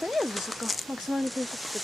とりあえずでしょうかマキシマルに転職して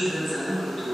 przywracanego tu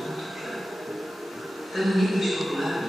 ten niegdyś popularny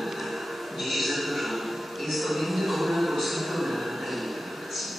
dziś zagrożony, jest objęty ogólnopolskim programem reinkarnacji.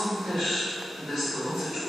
On też bez pomocy człowieka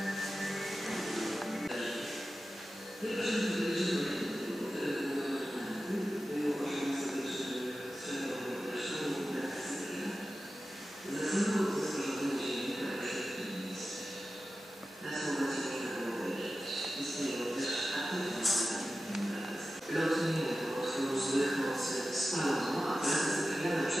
To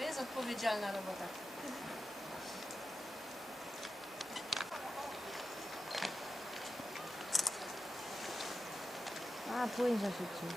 jest odpowiedzialna robota. Ah, pois já chutou.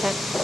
Thanks.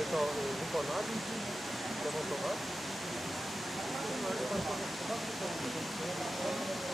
Rinconado, que é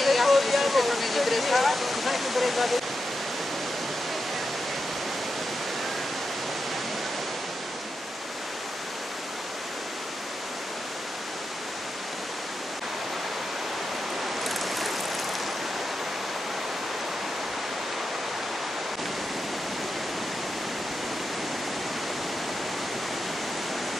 Ay, ya,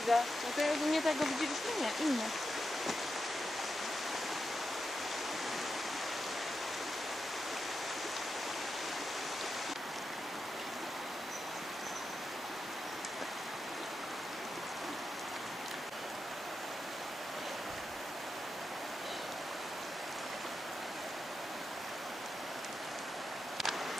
widzę. No to jakby nie tego widzieliśmy, nie, inne.